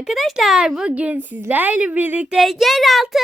Arkadaşlar bugün sizlerle birlikte yeraltı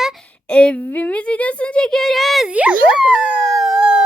evimiz videosunu çekiyoruz. Yuhuu!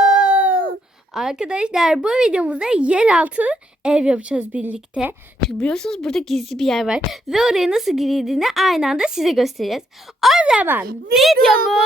Arkadaşlar bu videomuzda yeraltı ev yapacağız birlikte. Çünkü biliyorsunuz burada gizli bir yer var. Ve oraya nasıl girildiğini aynı anda size göstereceğiz. O zaman videomuz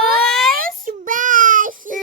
başlasın.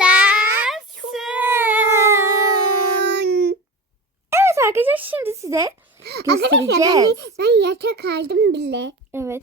Evet arkadaşlar şimdi size Arkadaşlar ben, ben yatak aldım bile. Evet.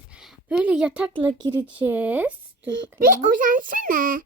Böyle yatakla gireceğiz. Dur Bir bakalım. uzansana.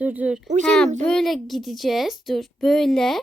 Dur dur. Uzan, ha uzan. böyle gideceğiz. Dur böyle.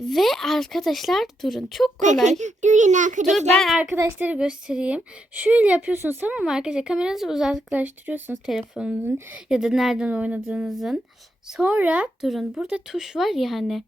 Ve arkadaşlar durun. Çok kolay. Bakın duyun arkadaşlar. Dur ben arkadaşlara göstereyim. Şöyle yapıyorsunuz tamam mı arkadaşlar? Kameranızı uzaklaştırıyorsunuz telefonunuzun ya da nereden oynadığınızın. Sonra durun. Burada tuş var ya hani.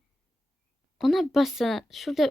Ona basın. Şurada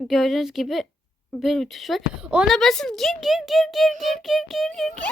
gördüğünüz gibi böyle bir tuş var. Ona basın. Gir gir gir gir gir gir gir gir.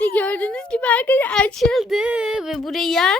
Ve gördüğünüz gibi arkadaşlar açıldı. Ve buraya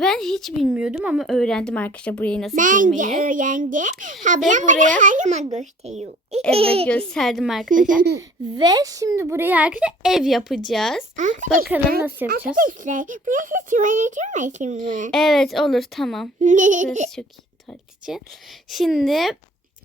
ben hiç bilmiyordum ama öğrendim arkadaşlar burayı nasıl Ben de girmeyi. öğrendim. Ha Ve ben bana buraya- hayama gösteriyor. Evet gösterdim arkadaşlar. Ve şimdi buraya arkadaşlar ev yapacağız. Arkadaşlar, Bakalım nasıl yapacağız. Arkadaşlar burası tuvalet olmasın mı? Evet olur tamam. Burası çok iyi tuvalet için. Şimdi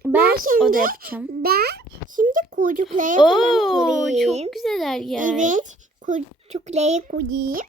ben şimdi- oda yapacağım. ben şimdi kuyrukları falan Oo çok güzel her yer. Evet kuyrukları koyayım.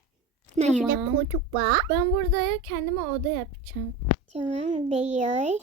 Mesela Tamam. kuyruk var. Ben burada kendime oda yapacağım. Tamam beyaz.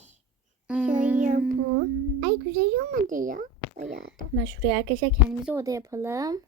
Şöyle bu. Hmm. Ay güzel olmadı ya. Bayağı da. Ben şuraya arkadaşlar kendimize oda yapalım.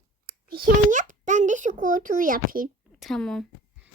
Sen yap ben de şu koltuğu yapayım. Tamam.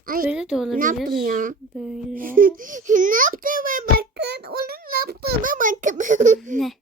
Ay Böyle de olabilir. ne yaptım ya? Böyle. ne yaptığıma bakın. Onun yaptığına bakın. ne?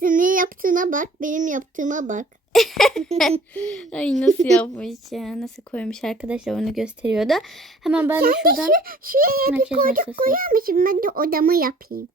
Senin yaptığına bak. Benim yaptığıma bak. Ay nasıl yapmış ya. Nasıl koymuş arkadaşlar onu gösteriyordu. Hemen ben de şuradan Şuraya bir koyduk koyar mısın? Ben de odamı yapayım.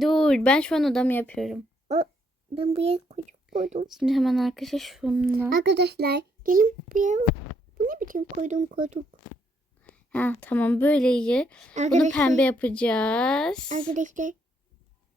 Dur ben şu an odamı yapıyorum. Ben buraya koyduk koydum. Şimdi hemen arkadaşlar şunla. Arkadaşlar gelin buraya. Bu ne biçim koydum koyduk. Ha tamam böyle iyi. Bunu Arkadaşlar, pembe yapacağız. Arkadaşlar.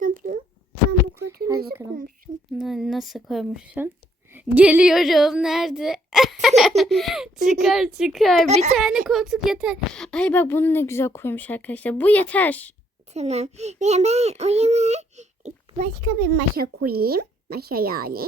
Ne yapıyor? Ben bu Hadi nasıl bakalım. koymuşum? Na- Nasıl koymuşsun? Geliyorum. Nerede? çıkar çıkar. Bir tane koltuk yeter. Ay bak bunu ne güzel koymuş arkadaşlar. Bu yeter. Tamam. Ve ben o zaman başka bir masa koyayım. Masa yani.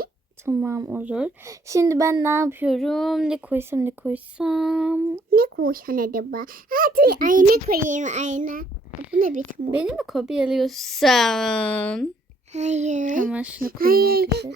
Tamam olur. Şimdi ben ne yapıyorum? Ne koysam ne koysam? Ne koysan acaba? Ha dur ayna koyayım ayna. Bu ne biçim? Beni mi kopyalıyorsun? Hayır. Tamam şunu koyayım Hayır.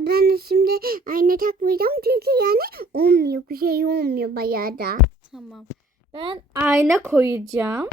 Ben şimdi ayna takmayacağım çünkü yani olmuyor. Güzel olmuyor bayağı da. Tamam. Ben ayna koyacağım.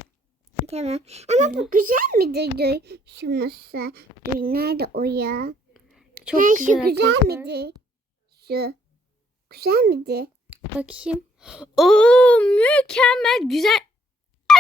Tamam. Ama bu güzel midir dur şu masa? Dur nerede o ya? Çok ha, güzel şu güzel arkadaşlar. midir? Şu. Güzel midir? Bakayım. Oo mükemmel güzel.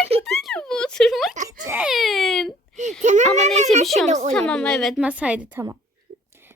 Arkadaşlar bu oturmak için. Tamam Ama neyse bir şey olmaz. Tamam evet masaydı tamam.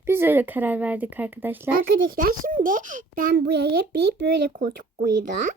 Biz öyle karar verdik arkadaşlar. Arkadaşlar şimdi ben buraya bir böyle koltuk koyacağım.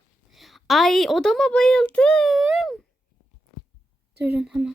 Ay odama bayıldım. Durun hemen.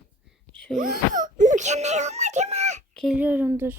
Şöyle Mükemmel olmadı mı? geliyorum dur.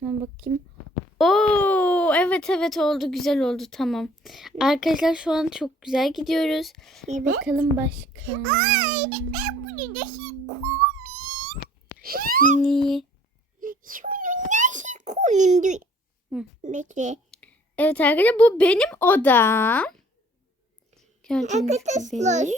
Hemen bakayım. Oo evet evet oldu güzel oldu tamam. Arkadaşlar şu an çok güzel gidiyoruz. Evet. Bakalım başka. Ay ben bunu nasıl koyayım? Niye? Şunu nasıl koyayım? Bekle. Evet arkadaşlar bu benim odam. Gördüğünüz Arkadaşlar gibi.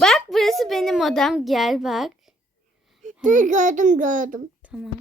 Bak burası benim odam. Gel bak. Dur gördüm gördüm. Tamam.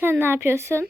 Sen ne yapıyorsun?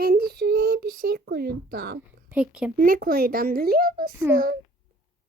Ben de şuraya bir şey koyacağım. Peki. Ne koyacağım biliyor musun?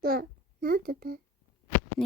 Dur. Nerede be? Ne?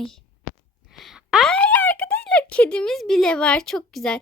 Ay arkadaşlar kedimiz bile var. Çok güzel.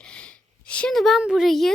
Şimdi ben burayı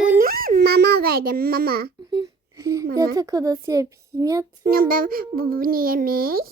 Buna mama verdim mama. mama. yatak odası yapayım. Yat. Ya ben bu bunu yemiş.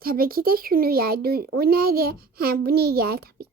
Tabii ki de şunu yer. O nerede? Ha bunu yer tabii ki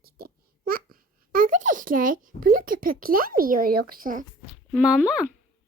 arkadaşlar bunu köpekler mi yiyor yoksa? Mama.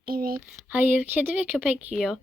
Evet. Hayır kedi ve köpek yiyor.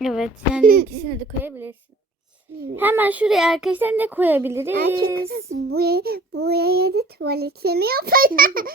Evet yani ikisini de koyabilirsin. Hemen şuraya arkadaşlar ne Artık koyabiliriz? buraya, buraya da tuvaletimi yapacağım.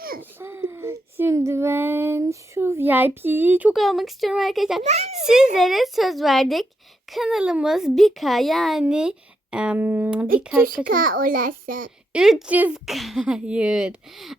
Şimdi ben şu VIP'yi çok almak istiyorum arkadaşlar. Sizlere söz verdik. Kanalımız 1K yani em, 1K 300k olasın. 300K. Hayır.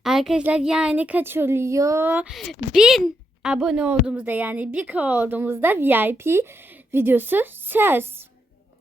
Arkadaşlar yani kaç oluyor? 1000 abone olduğumuzda yani 1K olduğumuzda VIP videosu söz.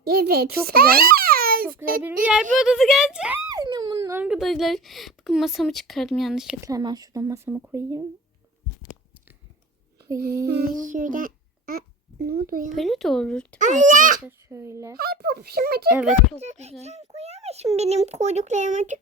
Evet. Çok güzel. Çok güzel bir VIP odası gelecek. Aman arkadaşlar. Bakın masamı çıkardım yanlışlıkla. Hemen şuradan masamı koyayım. Koyayım. şuradan. Ne oldu ya? Böyle de olur değil mi? Şöyle. Popşuma çok Evet çok güzel. koyamazsın benim koyduklarıma çünkü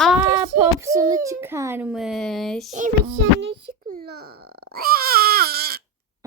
Aa popsunu çıkarmış. Evet Aa, yanlışlıkla.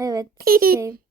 Evet şey.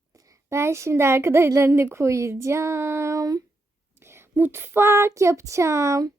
Ben şimdi arkadaşlar ne koyacağım? Mutfak yapacağım.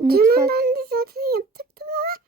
Mutfak. ben de zaten yapacaktım ama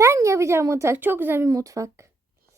Ben yapacağım mutfak. Çok güzel bir mutfak.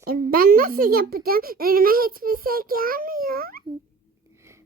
Ben nasıl yapacağım? Önüme hiçbir şey gelmiyor.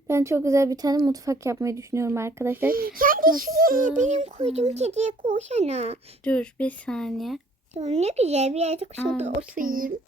Ben çok güzel bir tane mutfak yapmayı düşünüyorum arkadaşlar. Sen de şuraya benim koyduğum kediye koysana. Dur bir saniye. Tamam ne güzel bir yerde şurada oturayım.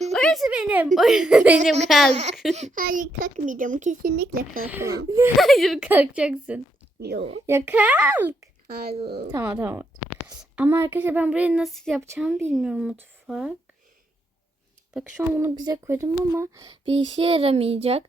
Lan orası benim. Orası benim kalk. Hayır kalkmayacağım kesinlikle kalkmam. Hayır kalkacaksın. Yok. Ya kalk. Hayır. Tamam tamam. Ama arkadaşlar ben burayı nasıl yapacağımı bilmiyorum mutfak. Bak şu an bunu güzel koydum ama bir işe yaramayacak.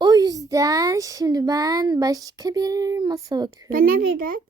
O yüzden şimdi ben başka bir masa bakıyorum. Bana bir bak.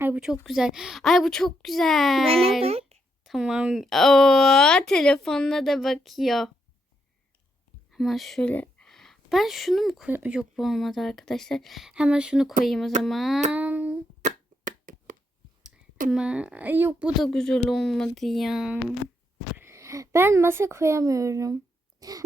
Ay bu çok güzel. Ay bu çok güzel. Bana bak. Tamam. Oo, telefonuna da bakıyor. Hemen şöyle. Ben şunu mu koy... Yok bu olmadı arkadaşlar. Hemen şunu koyayım o zaman. Ama yok bu da güzel olmadı ya. Ben masa koyamıyorum.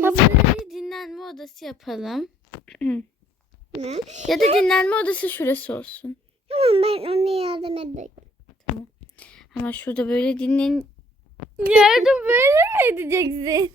Ha burayı dinlenme odası yapalım. Ne? Ya da dinlenme odası şurası olsun. Tamam ben ona yardım edeyim. Ama şurada böyle dinlen... Yardım böyle mi edeceksin?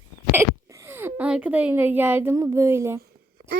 Arkadaşlar yardımı böyle.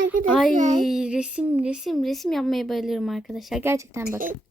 Arkadaşlar. Ay resim resim resim yapmaya bayılırım arkadaşlar. Gerçekten bakın.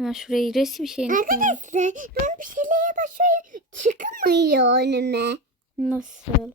Hemen şurayı resim şeyini. Arkadaşlar ben bir şeylere basıyorum. Çıkmıyor önüme. Nasıl?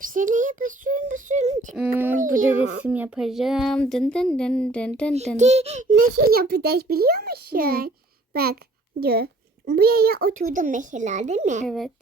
Bir şeylere basıyorum basıyorum Hmm, burada çıkmıyor. resim yapacağım. Dın dın dın dın dın dın. Ki nasıl yapacağız biliyor musun? Bak diyor. Buraya oturdum mesela değil mi? Evet.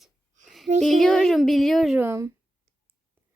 Mesela- Biliyorum biliyorum.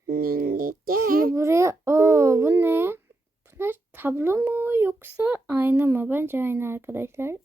Şimdi buraya o bu ne? Bunlar tablo mu yoksa ayna mı? Bence ayna arkadaşlar.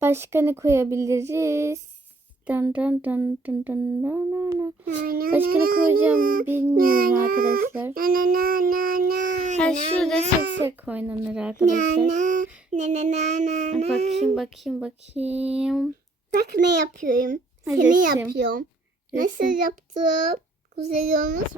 Başka ne koyabiliriz? Dın dın dın dın dın dın dın. Başka ne koyacağım bilmiyorum arkadaşlar. Ha şurada seksek oynanır arkadaşlar. Bakayım bakayım bakayım. Bak ne yapıyorum. Seni resim. yapıyorum. Nasıl Resim. yaptım? Güzel olmuş.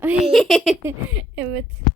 evet.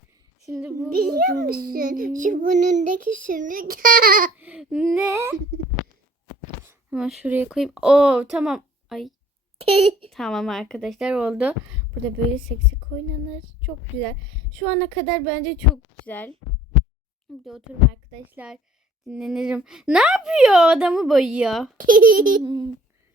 Şimdi bu Biliyor musun? Şu burnundaki sümük. Ne? Hemen şuraya koyayım. Oo tamam. Ay tamam arkadaşlar oldu. Burada böyle seksi oynanır. Çok güzel. Şu ana kadar bence çok güzel. Burada oturum arkadaşlar. Dinlenirim. Ne yapıyor? Adamı boyuyor. Hmm.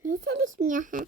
ne çalışmıyor?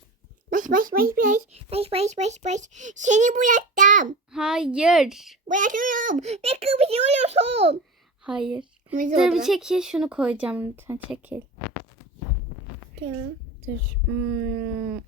Baş baş baş baş baş baş baş baş. Seni boyattım. Hayır. Boyatıyorum. Ne kırmızı oluyorsun? Hayır. Kırmızı Dur bir oldu. çekil şunu koyacağım lütfen çekil. Tamam. Dur. Hmm.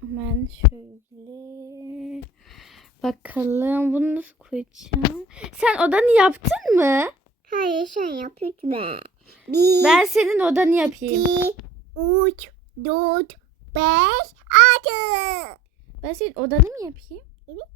Hemen şöyle. Bakalım bunu nasıl koyacağım? Sen odanı yaptın mı? Hayır sen yap lütfen. Bir, Ben senin odanı yapayım. iki, üç, dört, beş, altı. Ben senin odanı mı yapayım? Evet.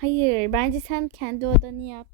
Hayır. Bence sen kendi odanı yap.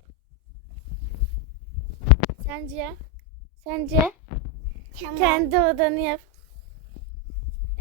Sence? Sence? Tamam. Kendi odanı yap.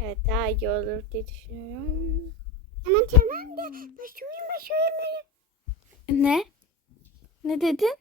Evet daha iyi olur diye düşünüyorum. Ama tamam da başlıyorum başlıyorum. Ne? Ne dedin?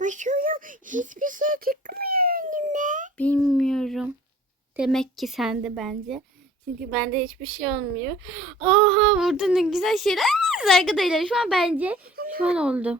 Başlıyorum. Hiçbir şey çıkmıyor önüme. Bilmiyorum. Demek ki sende bence. Çünkü bende hiçbir şey olmuyor. Oha burada ne güzel şeyler Neyse arkadaşlar şu an bence şu an oldu.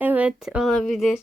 Evet olabilir.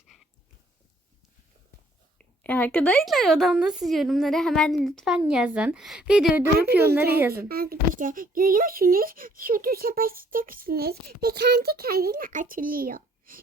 Arkadaşlar odamda siz yorumlara hemen lütfen yazın. Videoyu durup yorumları yazın. Arkadaşlar görüyorsunuz şu tuşa basacaksınız ve kendi kendine açılıyor.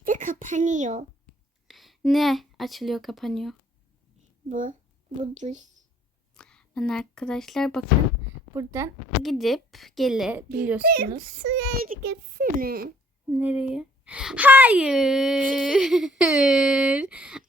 Ve kapanıyor. Ne açılıyor kapanıyor. Bu. Bu duş. Yani arkadaşlar bakın buradan gidip gelebiliyorsunuz. Suya gitsene. Nereye? Hayır.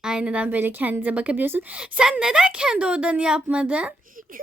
Aynadan böyle kendinize bakabiliyorsun. Sen neden kendi odanı yapmadın? Çünkü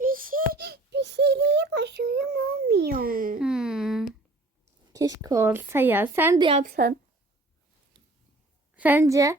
bir şey bir şeylere başvurum olmuyor. Hmm. Keşke olsa ya. Sen de yapsan. Sence?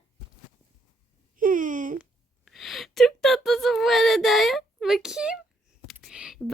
Hmm. Çok tatlısın bu arada. Bakayım.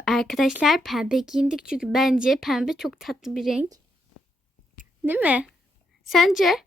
Arkadaşlar pembe giyindik çünkü bence pembe çok tatlı bir renk. Değil mi? Sence?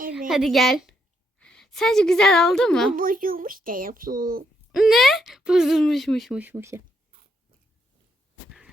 Evet. Hadi gel. Sence güzel oldu mu? Bu bozulmuş telefon. Bozulmuşmuşmuşmuş.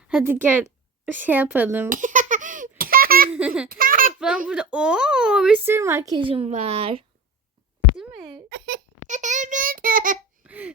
Hadi gel şey yapalım. ben burada o bir sürü makyajım var. Değil mi?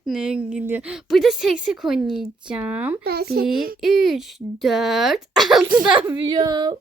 ne gülüyor. Burada seksek oynayacağım. Ben. Bir, üç, dört, altı da yapıyor.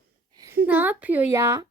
ne yapıyor ya?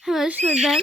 Hemen şuradan.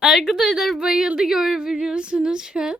Arkadaşlar bayıldı görebiliyorsunuz şu an.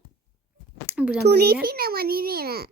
Tuvaletine ama nereye?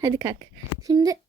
Hadi kalk. Şimdi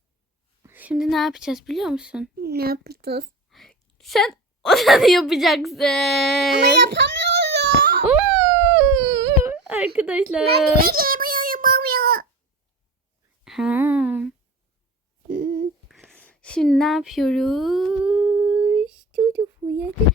şimdi ne yapacağız biliyor musun? Ne yapacağız? Sen odanı yapacaksın. Ama yapamıyorum. Oo, Arkadaşlar. Ben şey yapamıyorum. Ha. Hmm. Şimdi ne yapıyoruz?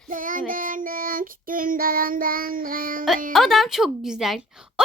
Dayan dayan dayan. Gidiyorum dayan dayan dayan. Odam çok güzel.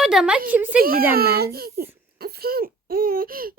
Odama kimse giremez. Sen e,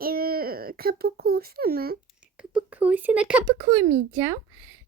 e, kapı koysana. Kapı koysana. Kapı koymayacağım.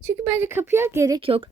Çünkü bence kapıya gerek yok.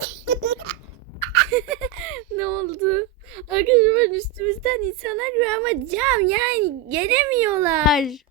ne oldu? Arkadaşlar üstümüzden insanlar yürüyor ama cam yani gelemiyorlar.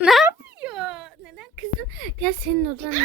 Ne yapıyor? Neden kızım? Gel senin odan da.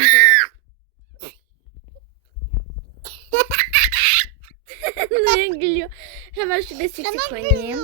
Neye gülüyor? Hemen şurada sesi koyayım.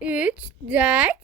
1, 3, 4,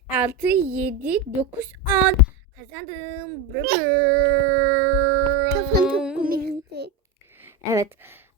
6, 7, 9, 10. Kazandım. Bravo. Kafan çok komikti. Evet.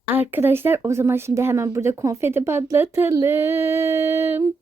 Arkadaşlar o zaman şimdi hemen burada konfeti patlatalım.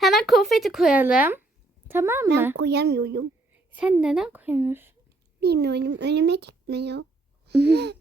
Hemen konfeti koyalım. Tamam mı? Ben koyamıyorum. Sen neden koyamıyorsun? Bilmiyorum. Önüme çıkmıyor.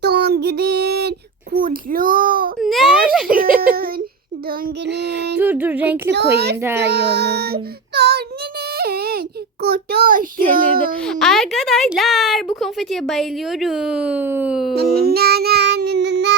Doğum günün kutlu ne? olsun. Doğum günün. dur dur renkli Kutlu koyayım daha iyi olur. Doğum günün kutlu olsun. Arkadaşlar bu konfetiye bayılıyorum. na na na.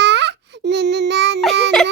Na na na na na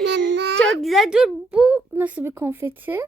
na na. Çok güzel. Dur bu nasıl bir konfeti?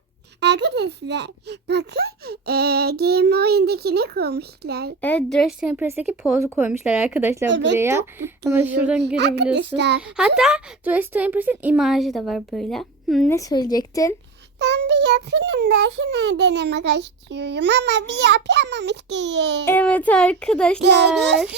Arkadaşlar bakın e, Game oyundakine koymuşlar. Evet Dress Tempress'teki pozu koymuşlar arkadaşlar Evet buraya. Ama şuradan görebiliyorsun. Arkadaşlar Hatta Dress Tempress'in imajı da var böyle. Hı, ne söyleyecektin? ben bir yapayım da şimdi denemek istiyorum ama bir yapamamış ki. Evet arkadaşlar. Bir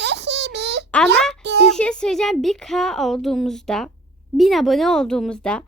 Ama bir yaptım. şey söyleyeceğim. 1K olduğumuzda 1000 abone olduğumuzda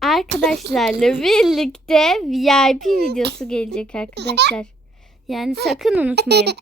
arkadaşlarla birlikte VIP videosu gelecek arkadaşlar. Yani sakın unutmayın.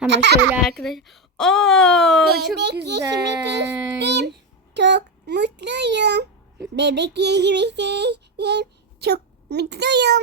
Hemen şöyle arkadaş. Oo çok Bebek güzel. yaşamak Çok mutluyum. Bebek yaşamak Çok mutluyum.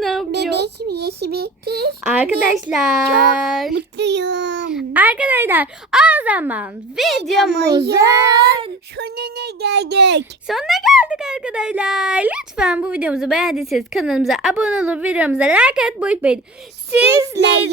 Ne yapıyor? Bebek yaşamak Arkadaşlar. mutluyum. Arkadaşlar o zaman videomuzun sonuna geldik. sonuna geldik arkadaşlar. Lütfen bu videomuzu beğendiyseniz kanalımıza abone olup videomuza like atmayı unutmayın. Sizleri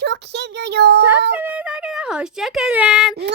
çok seviyorum. çok seviyoruz arkadaşlar. Hoşçakalın.